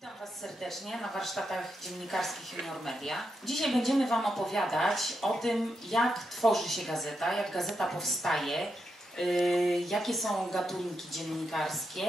Witam Was serdecznie na warsztatach dziennikarskich Junior Media. Dzisiaj będziemy Wam opowiadać o tym, jak tworzy się gazeta, jak gazeta powstaje, yy, jakie są gatunki dziennikarskie.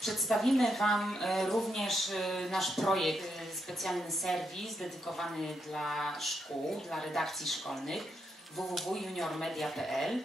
Przedstawimy Wam yy, również yy, nasz projekt, yy, specjalny serwis dedykowany dla szkół, dla redakcji szkolnych www.juniormedia.pl.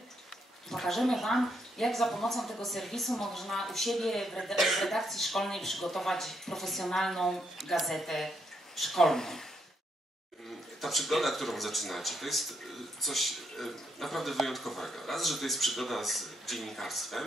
Pokażemy Wam, jak za pomocą tego serwisu można u siebie w reda- w redakcji szkolnej przygotować profesjonalną gazetę szkolną. ta przygoda, którą zaczynacie, to jest y, coś y, naprawdę wyjątkowego. Raz, że to jest przygoda z dziennikarstwem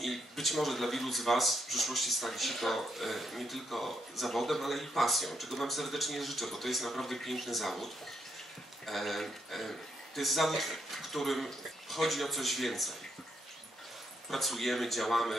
i być może dla wielu z Was w przyszłości stanie się to y, nie tylko zawodem, ale i pasją, czego Wam serdecznie życzę, bo to jest naprawdę piękny zawód. To jest zawód, w którym chodzi o coś więcej. Pracujemy, działamy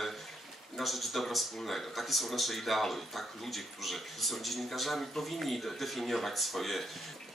na rzecz dobra wspólnego. Takie są nasze ideały. I tak ludzie, którzy są dziennikarzami, powinni de- definiować swoje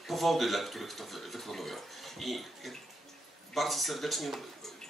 powody, dla których to wy- wykonują. I bardzo serdecznie,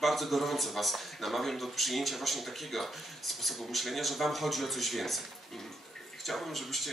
bardzo gorąco Was namawiam do przyjęcia właśnie takiego sposobu myślenia, że Wam chodzi o coś więcej. Mm, Chciałbym, żebyście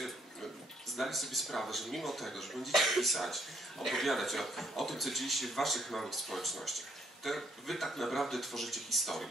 zdali sobie sprawę, że mimo tego, że będziecie pisać, opowiadać o, o tym, co dzieje się w Waszych małych społecznościach, to Wy tak naprawdę tworzycie historię.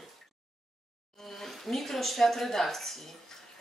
mikroświat redakcji.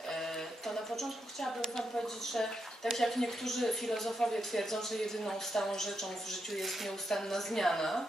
E, To na początku chciałabym Wam powiedzieć, że tak jak niektórzy filozofowie twierdzą, że jedyną stałą rzeczą w życiu jest nieustanna zmiana,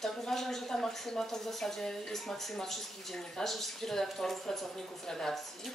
tak uważam, że ta maksyma to w zasadzie jest maksyma wszystkich dziennikarzy, wszystkich redaktorów, pracowników redakcji,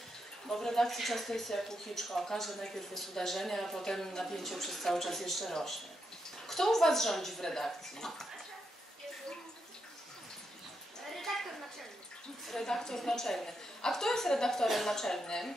bo w redakcji często jest jak u Hitchcocka, że najpierw jest uderzenie, a potem napięcie przez cały czas jeszcze rośnie. Kto u Was rządzi w redakcji? Redaktor naczelny. Redaktor naczelny. A kto jest redaktorem naczelnym?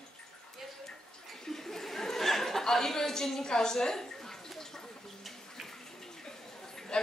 A ilu jest dziennikarzy?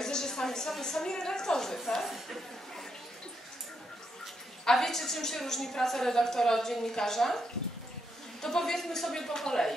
Widzę, że sami, sami, sami redaktorzy, tak? A wiecie, czym się różni praca redaktora od dziennikarza? To powiedzmy sobie po kolei.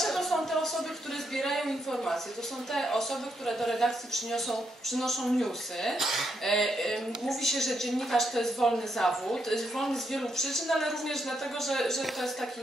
Dziennikarze to są te osoby, które zbierają informacje. To są te osoby, które do redakcji przyniosą, przynoszą newsy. E, e, mówi się, że dziennikarz to jest wolny zawód. Jest wolny z wielu przyczyn, ale również dlatego, że, że to jest taki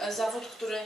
e, zawód, który,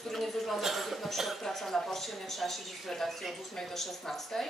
który nie wygląda tak jak na przykład praca na poczcie. Nie trzeba siedzieć w redakcji od 8 do 16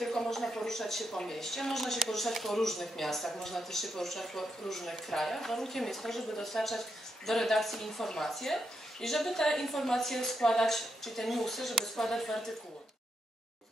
tylko można poruszać się po mieście, można się poruszać po różnych miastach, można też się poruszać po różnych krajach. Warunkiem jest to, żeby dostarczać do redakcji informacje i żeby te informacje składać, czyli te newsy, żeby składać w artykuły.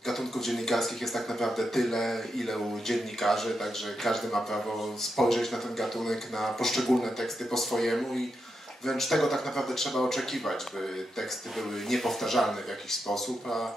gatunków dziennikarskich jest tak naprawdę tyle, ile u dziennikarzy, także każdy ma prawo spojrzeć na ten gatunek, na poszczególne teksty po swojemu i wręcz tego tak naprawdę trzeba oczekiwać, by teksty były niepowtarzalne w jakiś sposób, a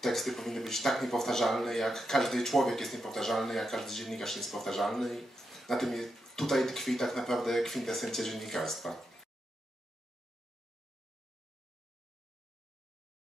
teksty powinny być tak niepowtarzalne, jak każdy człowiek jest niepowtarzalny, jak każdy dziennikarz jest powtarzalny i na tym tutaj tkwi tak naprawdę kwintesencja dziennikarstwa.